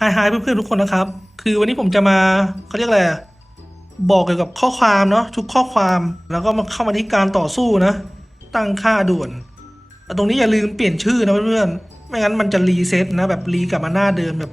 ฮายฮายเพื่อนๆทุกคนนะครับ คือวันนี้ผมจะมาเขาเรียกอะไรบอกเกี่ยวกับข้อความเนาะทุกข้อความแล้วก็มาเข้ามาที่การต่อสู้นะ ตั้งค่าด่วนแต่ตรงนี้อย่าลืมเปลี่ยนชื่อนะเพื่อนๆไม่งั้นมันจะรีเซ็ตนะแบบรีกลับมาหน้าเดิมแบบ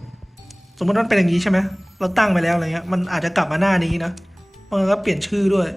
สมมติว่ามันเป็นอย่างนี้ใช่ไหมเราตั้งไปแล้วอะไรเงี้ยมันอาจจะกลับมาหน้านี้นะมันก็เปลี่ยนชื่อด้วย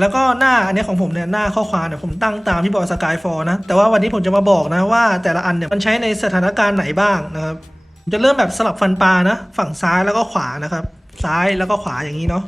แล้วก็หน้าอันนี้ของผมเนี่ยหน้าข้อความเนี่ยผมตั้งตามที่บอกสกายฟอร์นะ แต่ว่าวันนี้ผมจะมาบอกนะว่าแต่ละอันเนี่ยมันใช้ในสถานการณ์ไหนบ้างนะครับ จะเริ่มแบบสลับฟันปลานะ ฝั่งซ้ายแล้วก็ขวานะครับ ซ้ายแล้วก็ขวาอย่างนี้เนาะ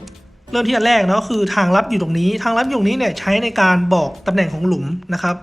เริ่มที่อันแรกเนาะคือทางลับอยู่ตรงนี้ ทางลับอยู่ตรงนี้เนี่ยใช้ในการบอกตำแหน่งของหลุมนะครับ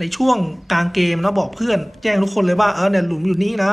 ในช่วงกลางเกมเนาะบอกเพื่อนแจ้งทุกคนเลยว่าเออเนี่ยหลุมอยู่นี่นะ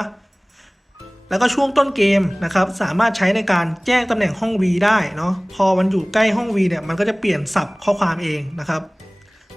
แล้วก็ช่วงต้นเกมนะครับ สามารถใช้ในการแจ้งตำแหน่งห้อง V ได้เนาะพอมันอยู่ใกล้ห้อง V เนี่ยมันก็จะเปลี่ยนสับข้อความเองนะครับ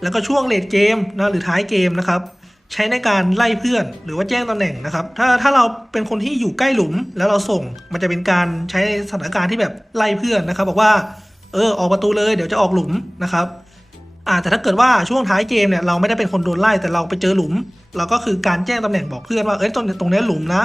แล้วก็ช่วงเลดเกมนะหรือท้ายเกมนะครับ ใช้ในการไล่เพื่อนหรือว่าแจ้งตำแหน่งนะครับ ถ้าถ้าเราเป็นคนที่อยู่ใกล้หลุมแล้วเราส่ง มันจะเป็นการใช้ในสถานการณ์ที่แบบไล่เพื่อนนะครับ บอกว่าเออออกประตูเลยเดี๋ยวจะออกหลุมนะครับอ่าแต่ถ้าเกิดว่าช่วงท้ายเกมเนี่ยเราไม่ได้เป็นคนโดนไล่แต่เราไปเจอหลุม เราก็คือการแจ้งตำแหน่งบอกเพื่อนว่าเอ้ยตรงตรงนี้หลุมนะ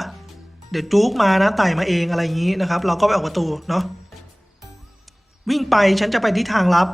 เดี๋ยวจุกมานะไต่มาเองอะไรอย่างนี้นะครับ เราก็ไปออกประตูเนาะวิ่งไปฉันจะไปที่ทางลับ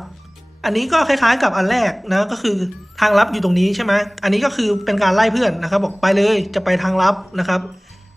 อันนี้ก็คล้ายๆกับอันแรกนะก็คือ ทางลับอยู่ตรงนี้ใช่ไหมอันนี้ก็คือเป็นการไล่เพื่อนนะครับ บอกไปเลยจะไปทางลับนะครับ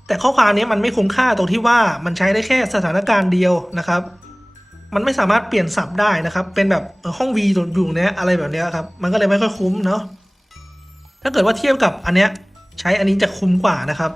แต่ข้อความนี้มันไม่คุ้มค่าตรงที่ว่ามันใช้ได้แค่สถานการณ์เดียวนะครับ มันไม่สามารถเปลี่ยนสับได้นะครับ เป็นแบบห้อง V อยู่เนี้ยอะไรแบบเนี้ยครับ มันก็เลยไม่ค่อยคุ้มเนาะถ้าเกิดว่าเทียบกับอันเนี้ยใช้อันนี้จะคุ้มกว่านะครับ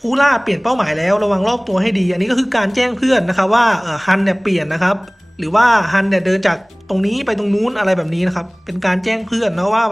ผู้ล่าเปลี่ยนเป้าหมายแล้วระวังรอบตัวให้ดี อันนี้ก็คือการแจ้งเพื่อนนะครับว่าฮันเนี่ยเปลี่ยนนะครับ หรือว่าฮันเนี่ยเดินจากตรงนี้ไปตรงนู้นอะไรแบบนี้นะครับ เป็นการแจ้งเพื่อนนะว่า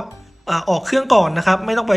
ออกเครื่องก่อนนะครับ ไม่ต้องไป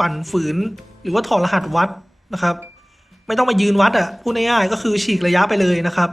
ปั่นฝืน หรือว่าถอดรหัสวัดนะครับ ไม่ต้องมายืนวัดอะพูดง่ายๆก็คือฉีกระยะไปเลยนะครับ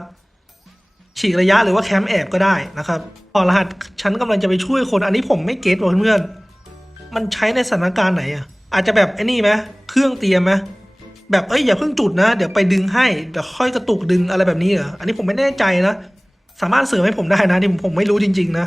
ฉีกระยะหรือว่าแคมป์แอบก็ได้นะครับถอดรหัสฉันกำลังจะไปช่วยคนอันนี้ผมไม่เก็ตว่ะเพื่อนมันใช้ในสถานการณ์ไหนอะอาจจะแบบไอ้นี่ไหมเครื่องเตรียมไหมแบบเอ้ยอย่าเพิ่งจุดนะ เดี๋ยวไปดึงให้เดี๋ยวค่อยกระตุกดึงอะไรแบบนี้เหรออันนี้ผมไม่แน่ใจนะ สามารถเสริมให้ผมได้นะที่ผมไม่รู้จริง ๆ นะ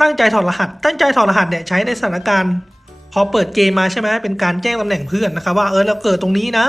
ตั้งใจถอดรหัส ตั้งใจถอดรหัสเนี่ยใช้ในสถานการณ์ พอเปิดเกมมาใช่ไหมเป็นการแจ้งตำแหน่งเพื่อนนะครับว่าเออเราเกิดตรงนี้นะ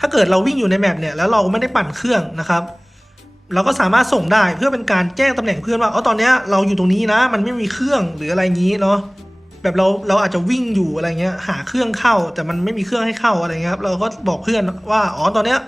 ถ้าเกิดเราวิ่งอยู่ในแมปเนี่ยแล้วเราไม่ได้ปั่นเครื่องนะครับ เราก็สามารถส่งได้เพื่อเป็นการแจ้งตำแหน่งเพื่อนว่าเออตอนนี้เราอยู่ตรงนี้นะ มันไม่มีเครื่องหรืออะไรงี้เนาะแบบเราเราอาจจะวิ่งอยู่อะไรเงี้ยหาเครื่องเข้า แต่มันไม่มีเครื่องให้เข้าอะไรเงี้ยครับเราก็บอกเพื่อนว่าอ๋อตอนเนี้ย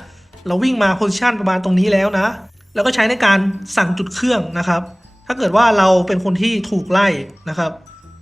เราวิ่งมาโพซิชันประมาณตรงนี้แล้วนะ แล้วก็ใช้ในการสั่งจุดเครื่องนะครับ ถ้าเกิดว่าเราเป็นคนที่ถูกไล่นะครับ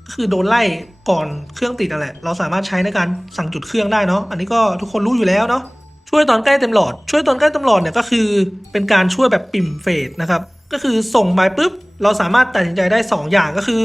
ก็คือโดนไล่ก่อนเครื่องติดนั่นแหละ เราสามารถใช้ในการสั่งจุดเครื่องได้เนาะ อันนี้ก็ทุกคนรู้อยู่แล้วเนาะ ช่วยตอนใกล้เต็มหลอด ช่วยตอนใกล้เต็มหลอดเนี่ยก็คือเป็นการช่วยแบบปิ่มเฟสนะครับ ก็คือส่งไปปุ๊บ เราสามารถตัดสินใจได้สองอย่างก็คือ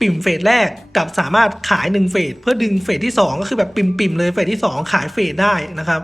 ปิ่มเฟสแรกกับสามารถขาย1เฟสเพื่อดึงเฟสที่ 2 ก็คือแบบปิ่มปิ่มๆเลยเฟสที่ 2 ขายเฟสได้นะครับ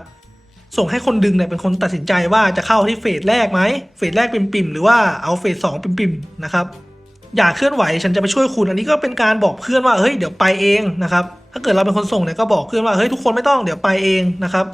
ส่งให้คนดึงเนี่ยเป็นคนตัดสินใจว่าจะเข้าที่เฟสแรกไหมเฟสแรกเปิ่มปิ่มหรือว่าเอาเฟสสองเปิ่มปิ่มนะครับอย่าเคลื่อนไหวฉันจะไปช่วยคุณอันนี้ก็เป็นการบอกเพื่อนว่าเฮ้ยเดี๋ยวไปเองนะครับถ้าเกิดเราเป็นคนส่งเนี่ยก็บอกเพื่อนว่าเฮ้ยทุกคนไม่ต้องเดี๋ยวไปเองนะครับ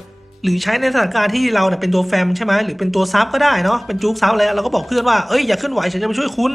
หรือใช้ในสถานการณ์ที่เราเนี่ยเป็นตัวแฟมใช่ไหมหรือเป็นตัวซับก็ได้เนาะเป็นจุกซับแล้วเราก็บอกเพื่อนว่าเอ้ยอย่าเคลื่อนไหวฉันจะไปช่วยคุณ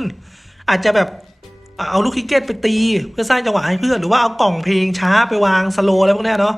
อาจจะแบบเอาลูกคิกเก็ตไปตี เพื่อสร้างจังหวะให้เพื่อนหรือว่าเอากล่องเพลงช้าไปวางสโลอะไรพวกนี้เนาะ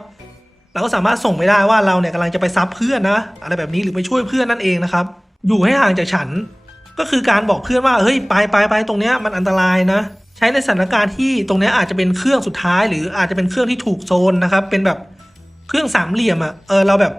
เราก็สามารถส่งไปได้ว่าเราเนี่ยกำลังจะไปซับเพื่อนนะอะไรแบบนี้หรือไปช่วยเพื่อนนั่นเองนะครับอยู่ให้ห่างจากฉัน ก็คือการบอกเพื่อนว่าเฮ้ยไปไปไปตรงเนี้ยมันอันตรายนะ ใช้ในสถานการณ์ที่ตรงเนี้ยอาจจะเป็นเครื่องสุดท้าย หรืออาจจะเป็นเครื่องที่ถูกโซนนะครับเป็นแบบเครื่องสามเหลี่ยมอะ่ะเออเราแบบ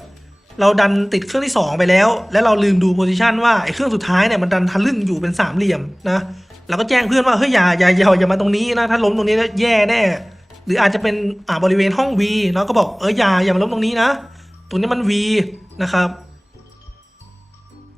เราดันติดเครื่องที่ 2 ไปแล้ว แล้วเราลืมดูโพซิชันว่าไอ้เครื่องสุดท้ายเนี่ยมันดันทะลึ่งอยู่เป็นสามเหลี่ยมนะเราก็แจ้งเพื่อนว่าเฮ้ยอย่าอย่าอย่าอย่ามาตรงนี้นะถ้าล้มตรงนี้แล้วแย่แน่ หรืออาจจะเป็นอ่าบริเวณห้อง V เนาะก็บอกเอออย่าอย่ามาล้มตรงนี้นะ ตรงนี้มัน V นะครับ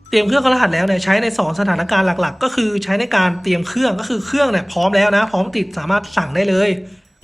เตรียมเครื่องข้ารหัสแล้วเนี่ยใช้ใน 2 สถานการณ์หลัก ๆ ก็คือใช้ในการเตรียมเครื่องก็คือเครื่องเนี่ยพร้อมแล้วนะ พร้อมติดสามารถสั่งได้เลย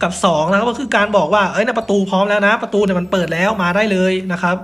กับ2นะครับก็คือการบอกว่าเอ้ยในะประตูพร้อมแล้วนะ ประตูเนี่ยมันเปิดแล้วมาได้เลยนะครับ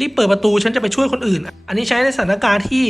รีบเปิดประตูฉันจะไปช่วยคนอื่น อันนี้ใช้ในสถานการณ์ที่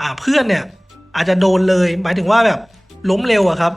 อ่าเพื่อนเนี่ยอาจจะโดนเลย หมายถึงว่าแบบ ล้มเร็วอะครับ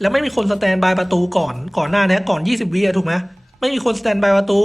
แล้วไม่มีคนสแตนบายประตูก่อนก่อนหน้านี้ก่อน 20วิอะถูกไหมไม่มีคนสแตนบายประตู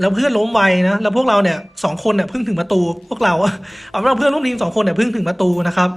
แล้วเพื่อนล้มไวนะแล้วพวกเราเนี่ยสองคนเนี่ยเพิ่งถึงประตู พวกเราเอาเป็นว่าเพื่อนร่วมทีมสองคนเนี่ยเพิ่งถึงประตูนะครับ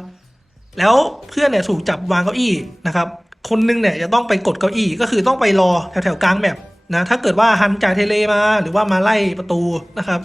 แล้วเพื่อนเนี่ยถูกจับวางเก้าอี้นะครับคนนึงเนี่ยจะต้องไปกดเก้าอี้ก็คือต้องไปรอแถวๆกลางแมปนะถ้าเกิดว่าฮันจ่ากเทเลมาหรือว่ามาไล่ประตูนะครับ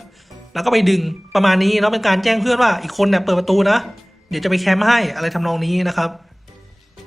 แล้วก็ไปดึงประมาณนี้เนาะเป็นการแจ้งเพื่อนว่าอีกคนเนี่ยเปิดประตูนะ เดี๋ยวจะไปแคมป์ให้อะไรทำนองนี้นะครับ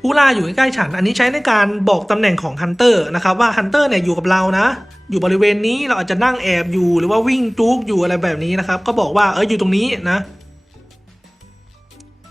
ผู้ล่าอยู่ใกล้ฉัน อันนี้ใช้ในการบอกตำแหน่งของฮันเตอร์นะครับว่าฮันเตอร์เนี่ยอยู่กับเรานะ อยู่บริเวณนี้เราอาจจะนั่งแอบอยู่หรือว่าวิ่งจุกอยู่อะไรแบบนี้นะครับ ก็บอกว่าเอออยู่ตรงนี้นะ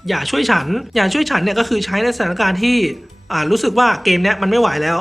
อย่าช่วยฉัน อย่าช่วยฉันเนี่ยก็คือใช้ในสถานการณ์ที่อ่ารู้สึกว่าเกมเนี้ยมันไม่ไหวแล้ว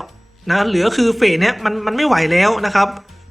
นะหรือก็คือเฟสเนี้ยมันมันไม่ไหวแล้วนะครับ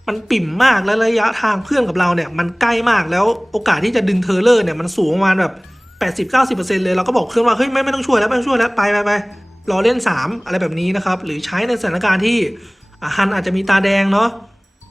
มันปิ่มมากและระยะทางเพื่อนกับเราเนี่ย มันใกล้มากแล้วโอกาสที่จะดึงเทอร์เลอร์เนี่ยมันสูงประมาณแบบ 80-90%เลยเราก็บอกเพื่อนว่าเฮ้ยไม่ไม่ต้องช่วยแล้วไม่ต้องช่วยแล้วไปไปไปรอเล่น 3 อะไรแบบนี้นะครับ หรือใช้ในสถานการณ์ที่ฮันอาจจะมีตาแดงเนาะ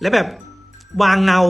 และแบบวางเงา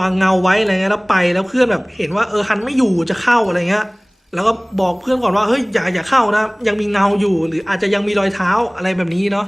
วางเงาไว้อะไรเงี้ยแล้วไปแล้วเพื่อนแบบเห็นว่าเออฮันไม่อยู่จะเข้าอะไรเงี้ยแล้วก็บอกเพื่อนก่อนว่าเฮ้ยอย่าอย่าเข้านะ ยังมีเงาอยู่ หรืออาจจะยังมีรอยเท้าอะไรแบบนี้เนาะ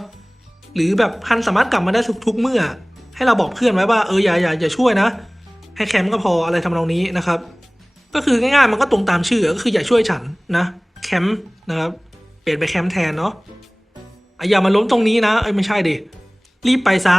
หรือแบบฮันสามารถกลับมาได้ทุกๆเมื่อ ให้เราบอกเพื่อนไว้ว่าเอออย่าอย่าอย่าช่วยนะ ให้แคมป์ก็พออะไรทำนองนี้นะครับ ก็คือง่ายๆมันก็ตรงตามชื่อก็คืออย่าช่วยฉันนะแคมป์นะครับเปลี่ยนไปแคมป์แทนเนาะอย่ามาล้มตรงนี้นะเอ้ยไม่ใช่ดิรีบไปซะ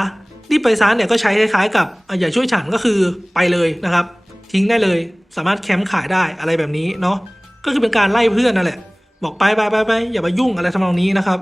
รีบไปซะเนี่ยก็ใช้คล้ายๆ กับอะอย่าช่วยฉันก็คือไปเลยนะครับ ทิ้งได้เลยสามารถแคมป์ขายได้อะไรแบบนี้เนาะก็คือเป็นการไล่เพื่อนนั่นแหละ บอกไปไปไปไปอย่ามายุ่งอะไรทำนองนี้นะครับ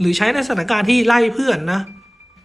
หรือใช้ในสถานการณ์ที่ไล่เพื่อนนะ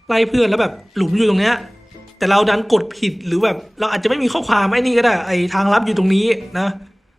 ไล่เพื่อนแล้วแบบหลุมอยู่ตรงเนี้ย แต่เราดันกดผิดหรือแบบ เราอาจจะไม่มีข้อความไอ้นี่ก็ได้ไอ้ทางลับอยู่ตรงนี้นะ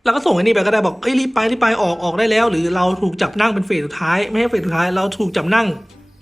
เราก็ส่งไอ้นี่ไปก็ได้บอกเอ้ยรีบไปรีบไปออกออกได้แล้ว หรือเราถูกจับนั่งเป็นเฟสสุดท้าย ไม่ใช่เฟสสุดท้ายเราถูกจับนั่ง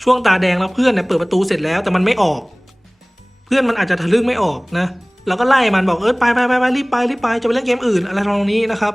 ช่วงตาแดงแล้วเพื่อนเนี่ยเปิดประตูเสร็จแล้วแต่มันไม่ออก เพื่อนมันอาจจะทะลึ่งไม่ออกนะเราก็ไล่มันบอกเอ้ยไปไปไปไปรีบไปรีบไปจะไปเล่นเกมอื่นอะไรทำนองนี้นะครับ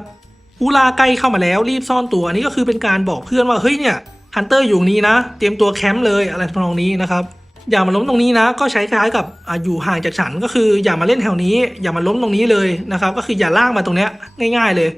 ผู้ลาใกล้เข้ามาแล้วรีบซ่อนตัวอันนี้ก็คือเป็นการบอกเพื่อนว่าเฮ้ยเนี่ยฮันเตอร์อยู่นี้นะ เตรียมตัวแคมป์เลยอะไรทำนองนี้นะครับ อย่ามาล้มตรงนี้นะ ก็ใช้คล้ายกับออยู่ห่างจากฉันก็คืออย่ามาเล่นแถวนี้ อย่ามาล้มตรงนี้เลยนะครับ ก็คืออย่าลากมาตรงเนี้ยง่าย ๆเลย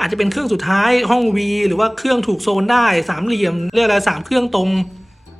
อาจจะเป็นเครื่องสุดท้ายห้อง V หรือว่าเครื่องถูกโซนได้สามเหลี่ยมเรียกอะไรสามเครื่องตรง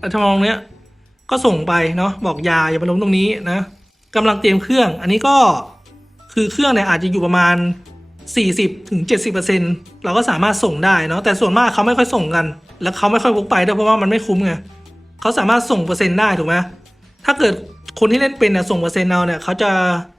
อะทำนองเนี้ยก็ส่งไปเนาะบอกอย่าอย่ามาล้มตรงนี้นะกำลังเตรียมเครื่อง อันนี้ก็คือเครื่องเนี่ยอาจจะอยู่ประมาณ 40ถึง70%เราก็สามารถส่งได้เนาะแต่ส่วนมากเขาไม่ค่อยส่งกัน แล้วเขาไม่ค่อยพกไปด้วยเพราะว่ามันไม่คุ้มไง เขาสามารถส่งเปอร์เซ็นต์ได้ถูกไหมถ้าเกิดคนที่เล่นเป็นเนี่ยส่งเปอร์เซ็นต์เอาเนี่ยเขาจะ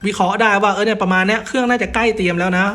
วิเคราะห์ได้ว่าเออเนี่ยประมาณเนี้ยเครื่องน่าจะใกล้เตรียมแล้วนะ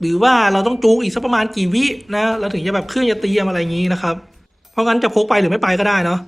หรือว่าเราต้องจูกอีกสักประมาณกี่วินะเราถึงจะแบบเครื่องจะเตรียมอะไรอย่างนี้นะครับ เพราะงั้นจะพกไปหรือไม่ไปก็ได้เนาะ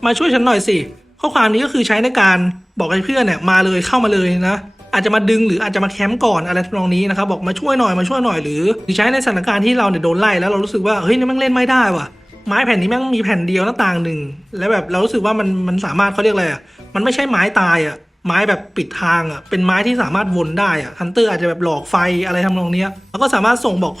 มาช่วยฉันหน่อยสิข้อความนี้ก็คือใช้ในการบอกให้เพื่อนเนี่ยมาเลยเข้ามาเลยนะอาจจะมาดึงหรืออาจจะมาแคมป์ก่อนอะไรทำนองนี้นะครับบอกมาช่วยหน่อยมาช่วยหน่อยหรือใช้ในสถานการณ์ที่เราเนี่ยโดนไล่แล้วเรารู้สึกว่าเฮ้ยนี่ม่งเล่นไม่ได้ว่ะ ไม้แผ่นนี้แม่งมีแผ่นเดียวหน้าต่างหนึ่งแล้วแบบเรารู้สึกว่ามันมันสามารถเขาเรียกอะไรอะมันไม่ใช่ไม้ตายอะไม้แบบปิดทางอะ เป็นไม้ที่สามารถวนได้อะฮันเตอร์อาจจะแบบหลอกไฟอะไรทำนองเนี้ยแล้วก็สามารถส่งบอกเ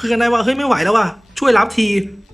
พื่อนได้ว่าเฮ้ยไม่ไหวแล้วว่ะช่วยรับที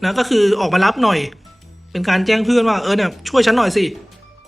นะก็คือออกมารับหน่อย เป็นการแจ้งเพื่อนว่าเออเนี่ยช่วยฉันหน่อยสิ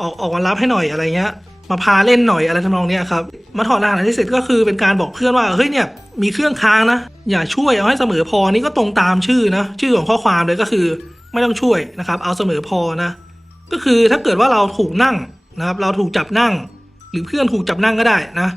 ออกออกมารับให้หน่อยอะไรเงี้ย มาพาเล่นหน่อยอะไรทำนองเนี้ยครับมาถอดรหัสที่เสร็จก็คือเป็นการบอกเพื่อนว่าเฮ้ยเนี่ยมีเครื่องค้างนะ อย่าช่วยเอาให้เสมอพอนี่ก็ตรงตามชื่อนะชื่อของข้อความเลยก็คือ ไม่ต้องช่วยนะครับ เอาเสมอพอนะ ก็คือถ้าเกิดว่าเราถูกนั่งนะครับ เราถูกจับนั่ง หรือเพื่อนถูกจับนั่งก็ได้นะ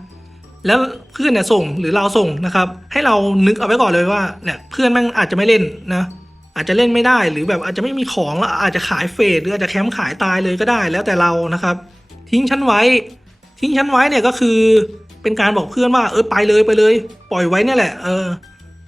แล้วเพื่อนเนี่ยส่งหรือเราส่งนะครับ ให้เรานึกเอาไว้ก่อนเลยว่าเนี่ยเพื่อนแม่งอาจจะไม่เล่นนะอาจจะเล่นไม่ได้หรือแบบอาจจะไม่มีของแล้วอาจจะขายเฟดหรืออาจจะแคมป์ขายตายเลยก็ได้แล้วแต่เรานะครับ ทิ้งฉันไว้ ทิ้งฉันไว้เนี่ยก็คือเป็นการบอกเพื่อนว่าเออไปเลยไปเลย ปล่อยไว้เนี่ยแหละเออ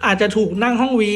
อาจจะถูกนั่งห้องวี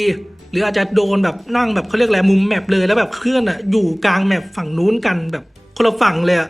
หรืออาจจะโดนแบบนั่งแบบเขาเรียกอะไรมุมแมปเลยแล้วแบบเพื่อนอะอยู่กลางแมปฝั่งนู้นกันแบบคนละฝั่งเลยอะ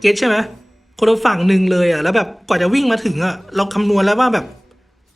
เก็ตใช่ไหมคนละฝั่งหนึ่งเลยอะแล้วแบบกว่าจะวิ่งมาถึงอะเราคำนวณแล้วว่าแบบ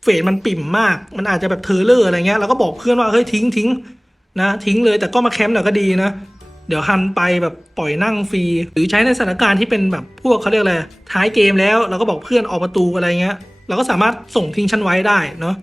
เฟสมันปิ่มมาก มันอาจจะแบบเทอร์เลอร์อะไรเงี้ยเราก็บอกเพื่อนว่าเฮ้ยทิ้งทิ้งนะทิ้งเลยแต่ก็มาแคมป์หน่อยก็ดีนะเดี๋ยวฮันไปแบบปล่อยนั่งฟรี หรือใช้ในสถานการณ์ที่เป็นแบบพวกเขาเรียกอะไรท้ายเกมแล้วเราก็บอกเพื่อนออกประตูอะไรเงี้ยเราก็สามารถส่งทิ้งชั้นไว้ได้เนาะ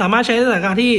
สามารถใช้ในสถานการณ์ที่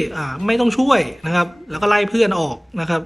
ไม่ต้องช่วยนะครับ แล้วก็ไล่เพื่อนออกนะครับ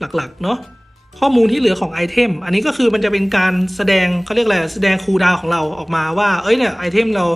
หลักๆ เนาะข้อมูลที่เหลือของไอเทมอันนี้ก็คือมันจะเป็นการแสดงเขาเรียกอะไรแสดงคูดาวของเราออกมาว่า เอ้ยเนี่ยไอเทมเรา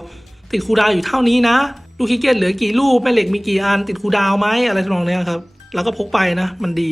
ติดคูดาวอยู่เท่านี้นะ ลูกคิเกตเหลือกี่ลูกแม่เหล็กมีกี่อันติดคูดาวไหมอะไรทำนองเนี้ยครับเราก็พกไปนะ มันดี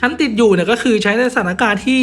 ชั้นติดอยู่เนี่ยก็คือใช้ในสถานการณ์ที่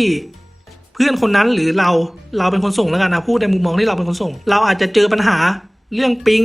เพื่อนคนนั้นหรือเราเราเป็นคนส่งแล้วกันนะพูดในมุมมองที่เราเป็นคนส่ง เราอาจจะเจอปัญหาเรื่องปิง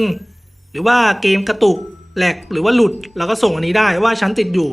หรือว่าเกมกระตุกแหลกหรือว่าหลุดเราก็ส่งอันนี้ได้ว่าชั้นติดอยู่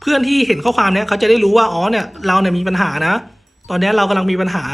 เพื่อนที่เห็นข้อความเนี้ยเขาจะได้รู้ว่าอ๋อเนี่ยเราเนี่ยมีปัญหานะ ตอนนี้เรากำลังมีปัญหา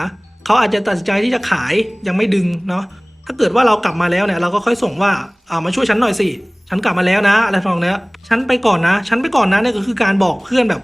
เขาอาจจะตัดสินใจที่จะขายยังไม่ดึงเนาะถ้าเกิดว่าเรากลับมาแล้วเนี่ยเราก็ค่อยส่งว่าอ่ามาช่วยฉันหน่อยสิฉันกลับมาแล้วนะอะไรทองเนี้ยฉันไปก่อนนะ ฉันไปก่อนนะเนี่ยก็คือการบอกเพื่อนแบบ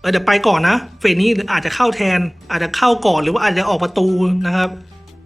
เออเดี๋ยวไปก่อนนะ เฟสนี้ออาจจะเข้าแทน อาจจะเข้าก่อนหรือว่าอาจจะออกประตูนะครับ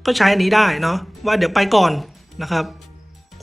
ก็ใช้อันนี้ได้เนาะว่าเดี๋ยวไปก่อนนะครับ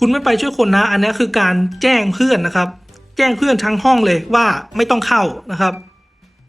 คุณไม่ไปช่วยคนนะ อันนี้คือการแจ้งเพื่อนนะครับ แจ้งเพื่อนทั้งห้องเลยว่าไม่ต้องเข้านะครับ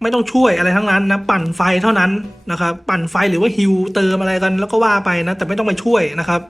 ไม่ต้องช่วยอะไรทั้งนั้นนะปั่นไฟเท่านั้นนะครับ ปั่นไฟหรือว่าฮิวเติมอะไรกันแล้วก็ว่าไปนะแต่ไม่ต้องไปช่วยนะครับ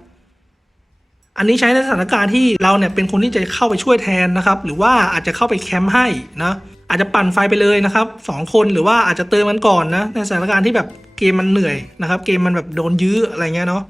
อันนี้ใช้ในสถานการณ์ที่เราเนี่ยเป็นคนที่จะเข้าไปช่วยแทนนะครับ หรือว่าอาจจะเข้าไปแคมป์ให้นะอาจจะปั่นไฟไปเลยนะครับสองคนหรือว่าอาจจะเติมมันก่อนนะในสถานการณ์ที่แบบเกมมันเหนื่อยนะครับ เกมมันแบบโดนยื้ออะไรเงี้ยเนาะ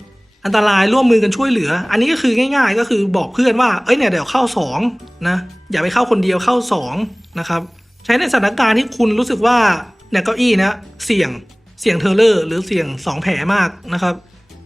อันตรายร่วมมือกันช่วยเหลือ อันนี้ก็คือง่าย ๆ ก็คือบอกเพื่อนว่า เอ้ยเนี่ยเดี๋ยวเข้าสองนะอย่าไปเข้าคนเดียวเข้าสองนะครับใช้ในสถานการณ์ที่คุณรู้สึกว่าเนี่ยเก้าอี้นะเสี่ยงเสี่ยงเทอร์เลอร์ หรือเสี่ยงสองแผลมากนะครับ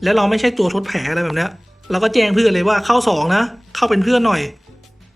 แล้วเราไม่ใช่ตัวทดแผลอะไรแบบเนี้ยเราก็แจ้งเพื่อนเลยว่าเข้าสองนะเข้าเป็นเพื่อนหน่อย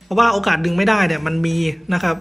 เพราะว่าโอกาสดึงไม่ได้เนี่ยมันมีนะครับ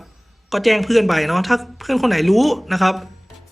ก็แจ้งเพื่อนไปเนาะถ้าเพื่อนคนไหนรู้นะครับ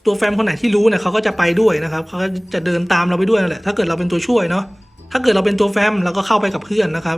ตัวแฟมคนไหนที่รู้เนี่ยเขาก็จะไปด้วยนะครับเขาก็จะเดินตามเราไปด้วยนั่นแหละถ้าเกิดเราเป็นตัวช่วยเนาะถ้าเกิดเราเป็นตัวแฟมเราก็เข้าไปกับเพื่อนนะครับ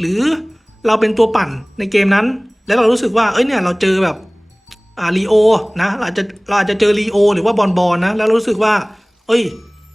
หรือเราเป็นตัวปั่นในเกมนั้น แล้วเรารู้สึกว่าเอ้ยเนี่ยเราเจอแบบอ่าลีโอนะเราอาจจะเราอาจจะเจอลีโอหรือว่าบอลบอลนะแล้วร,รู้สึกว่า เอ้ย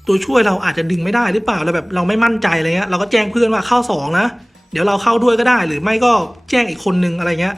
ตัวช่วยเราอาจจะดึงไม่ได้หรือเปล่าเราแบบเราไม่มั่นใจอะไรเงี้ยเราก็แจ้งเพื่อนว่าเข้าสองนะเดี๋ยวเราเข้าด้วยก็ได้ หรือไม่ก็แจ้งอีกคนนึงอะไรเงี้ย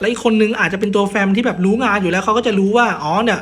แล้วอีกคนนึงอาจจะเป็นตัวแฟมที่แบบรู้งานอยู่แล้วเขาก็จะรู้ว่าอ๋อเนี่ย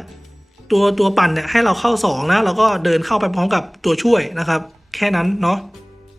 ตัวตัวปั่นเนี่ยให้เราเข้าสองนะเราก็เดินเข้าไปพร้อมกับตัวช่วยนะครับ แค่นั้นเนาะ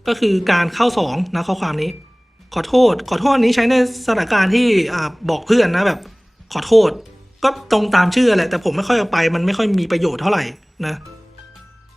ก็คือการเข้าสองนะข้อความนี้ ขอโทษ ขอโทษนี้ใช้ในสถานการณ์ที่บอกเพื่อนนะแบบขอโทษ ก็ตรงตามชื่อแหละแต่ผมไม่ค่อยเอาไป มันไม่ค่อยมีประโยชน์เท่าไหร่นะ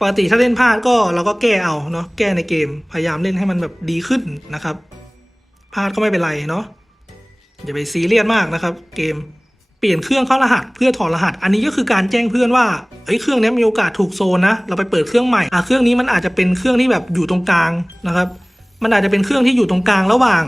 ปกติถ้าเล่นพลาดก็เราก็แก้เอาเนาะแก้ในเกมพยายามเล่นให้มันแบบดีขึ้นนะครับพลาดก็ไม่เป็นไรเนาะอย่าไปซีเรียสมากนะครับ เกม เปลี่ยนเครื่องเข้ารหัสเพื่อถอดรหัส อันนี้ก็คือการแจ้งเพื่อนว่าเอ้ยเครื่องนี้มีโอกาสถูกโซนนะ เราไปเปิดเครื่องใหม่อะเครื่องนี้มันอาจจะเป็นเครื่องที่แบบอยู่ตรงกลางนะครับ มันอาจจะเป็นเครื่องที่อยู่ตรงกลางระหว่าง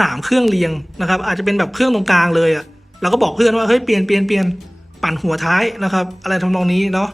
สามเครื่องเรียงนะครับ อาจจะเป็นแบบเครื่องตรงกลางเลยอะเราก็บอกเพื่อนว่าเฮ้ยเปลี่ยนเปลี่ยนเปลี่ยนปั่นหัวท้ายนะครับ อะไรทำนองนี้เนาะ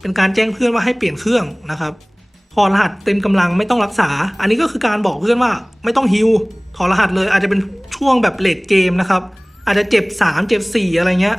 เป็นการแจ้งเพื่อนว่าให้เปลี่ยนเครื่องนะครับถอดรหัสเต็มกำลังไม่ต้องรักษา อันนี้ก็คือการบอกเพื่อนว่าไม่ต้องฮิวถอดรหัสเลยอาจจะเป็นช่วงแบบเลดเกมนะครับ อาจจะเจ็บสามเจ็บสี่อะไรเงี้ย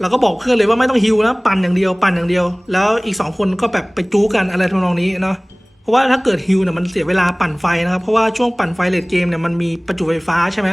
เราก็บอกเพื่อนเลยว่าไม่ต้องฮิวนะปั่นอย่างเดียวปั่นอย่างเดียว แล้วอีกสองคนก็แบบไปจู้กันอะไรทำนองนี้เนาะเพราะว่าถ้าเกิดฮิวเนี่ยมันเสียเวลาปั่นไฟนะครับเพราะว่าช่วงปั่นไฟเลดเกมเนี่ยมันมีประจุไฟฟ้าใช่ไหม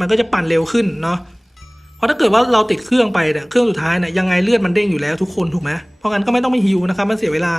มันก็จะปั่นเร็วขึ้นเนาะเพราะถ้าเกิดว่าเราติดเครื่องไปเนี่ยเครื่องสุดท้ายเนี่ยยังไงเลือดมันเด้งอยู่แล้วทุกคนถูกไหมเพราะงั้นก็ไม่ต้องไปฮิวนะครับมันเสียเวลา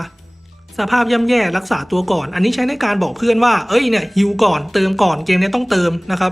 สภาพย่ำแย่รักษาตัวก่อน อันนี้ใช้ในการบอกเพื่อนว่า เอ้ยเนี่ยฮิวก่อนเติมก่อนเกมเนี้ยต้องเติมนะครับ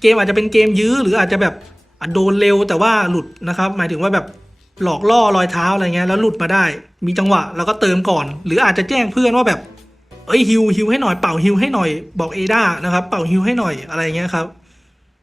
เกมอาจจะเป็นเกมยื้อหรืออาจจะแบบโดนเร็วแต่ว่าหลุดนะครับ หมายถึงว่าแบบหลอกล่อรอยเท้าอะไรเงี้ยแล้วหลุดมาได้ มีจังหวะแล้วก็เติมก่อน หรืออาจจะแจ้งเพื่อนว่าแบบเอ้ยฮิวฮิวให้หน่อยเป่าฮิวให้หน่อยบอกเอดานะครับเป่าฮิวให้หน่อยอะไรเงี้ยครับ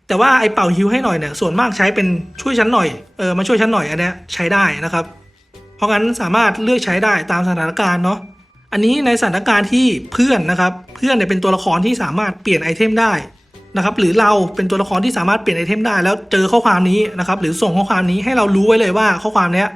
แต่ว่าไอเป่าฮิวให้หน่อยเนี่ยส่วนมากใช้เป็นช่วยฉันหน่อยเออมาช่วยฉันหน่อยอันเนี้ยใช้ได้นะครับ เพราะงั้นสามารถเลือกใช้ได้ตามสถานการณ์เนาะอันนี้ในสถานการณ์ที่เพื่อนนะครับ เพื่อนเนี่ยเป็นตัวละครที่สามารถเปลี่ยนไอเทมได้ นะครับหรือเราเป็นตัวละครที่สามารถเปลี่ยนไอเทมได้ แล้วเจอข้อความนี้นะครับหรือส่งข้อความนี้ให้เรารู้ไว้เลยว่าข้อความเนี้ย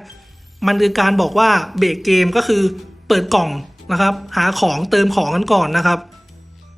มันคือการบอกว่าเบรกเกมก็คือเปิดกล่องนะครับ หาของเติมของกันก่อนนะครับ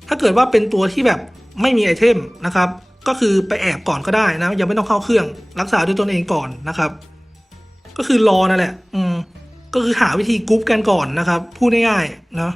ถ้าเกิดว่าเป็นตัวที่แบบไม่มีไอเทมนะครับ ก็คือไปแอบก่อนก็ได้นะยังไม่ต้องเข้าเครื่องรักษาด้วยตนเองก่อนนะครับ ก็คือรอนั่นแหละ อืมก็คือหาวิธีกรุ๊ปกันก่อนนะครับ พูดง่ายๆเนาะ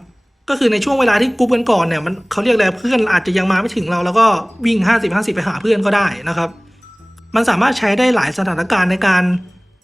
ก็คือในช่วงเวลาที่กรุ๊ปกันก่อนเนี่ยมันเขาเรียกอะไรเพื่อนอาจจะยังมาไม่ถึงเราแล้วก็วิ่ง 50 50 ไปหาเพื่อนก็ได้นะครับ มันสามารถใช้ได้หลายสถานการณ์ในการ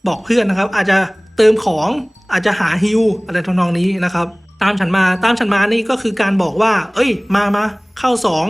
บอกเพื่อนนะครับ อาจจะเติมของอาจจะหาฮิวอะไรทำนองนี้นะครับ ตามฉันมาตามฉันมานี่ก็คือการบอกว่า เอ้ย มามาเข้าสอง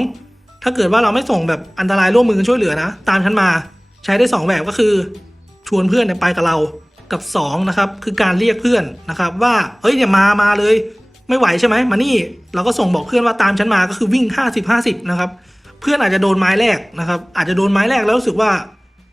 ถ้าเกิดว่าเราไม่ส่งแบบอันตรายร่วมมือกันช่วยเหลือนะ ตามฉันมาใช้ได้สองแบบก็คือ ชวนเพื่อนเนี่ยไปกับเรากับ2นะครับคือการเรียกเพื่อนนะครับ ว่าเฮ้ยเนี่ยมามาเลย ไม่ไหวใช่ไหมมานี่เราก็ส่งบอกเพื่อนว่าตามฉันมาก็คือวิ่ง 50 50นะครับเพื่อนอาจจะโดนไม้แรกนะครับ อาจจะโดนไม้แรกแล้วรู้สึกว่า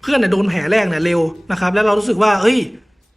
เพื่อนเนี่ยโดนแผลแรกเนี่ยเร็วนะครับ แล้วเรารู้สึกว่าเฮ้ย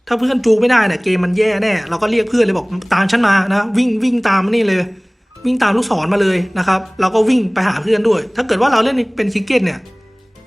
ถ้าเพื่อนจูไม่ได้เนี่ยเกมมันแย่แน่เราก็เรียกเพื่อนเลยบอกตามฉันมานะวิ่งวิ่งตามมานี่เลย วิ่งตามลูกศรมาเลยนะครับเราก็วิ่งไปหาเพื่อนด้วย ถ้าเกิดว่าเราเล่นเป็นคริกเก็ตเนี่ย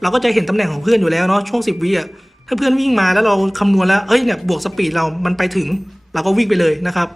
เราก็จะเห็นตำแหน่งของเพื่อนอยู่แล้วเนาะช่วงสิบวิอะถ้าเพื่อนวิ่งมาแล้วเราคำนวณแล้วเอ้ยเนี่ยบวกสปีดเรามันไปถึง เราก็วิ่งไปเลยนะครับ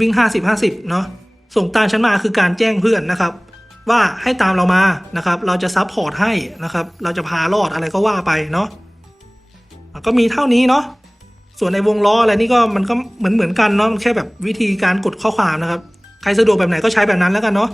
วิ่ง 50 50 เนาะส่งตามฉันมาคือการแจ้งเพื่อนนะครับ ว่าให้ตามเรามานะครับ เราจะซับพอร์ตให้นะครับ เราจะพารอดอะไรก็ว่าไปเนาะก็มีเท่านี้เนาะส่วนในวงล้ออะไรนี่ก็มันก็เหมือนเหมือนกันเนาะมันแค่แบบวิธีการกดข้อความนะครับ ใครสะดวกแบบไหนก็ใช้แบบนั้นแล้วกันเนาะ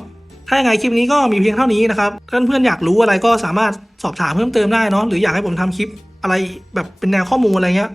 ถ้ายังไงคลิปนี้ก็มีเพียงเท่านี้นะครับถ้าเพื่อนๆอยากรู้อะไรก็สามารถสอบถามเพิ่มเติมได้เนาะหรืออยากให้ผมทำคลิปอะไรแบบเป็นแนวข้อมูลอะไรเงี้ย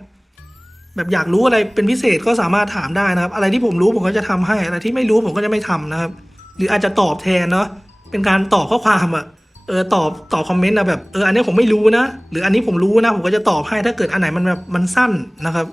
แบบอยากรู้อะไรเป็นพิเศษก็สามารถถามได้นะครับ อะไรที่ผมรู้ผมก็จะทำให้ อะไรที่ไม่รู้ผมก็จะไม่ทำนะครับ หรืออาจจะตอบแทนเนาะเป็นการตอบข้อความอะเออตอบตอบคอมเมนต์อะแบบเอออันนี้ผมไม่รู้นะ หรืออันนี้ผมรู้นะ ผมก็จะตอบให้ถ้าเกิดอันไหนมันแบบมันสั้นนะครับ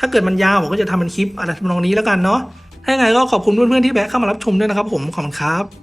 ถ้าเกิดมันยาวผมก็จะทำเป็นคลิปอะไรทำนองนี้แล้วกันเนาะถ้าไงก็ขอบคุณเพื่อนๆที่แวะเข้ามารับชมด้วยนะครับ ผมขอบคุณครับ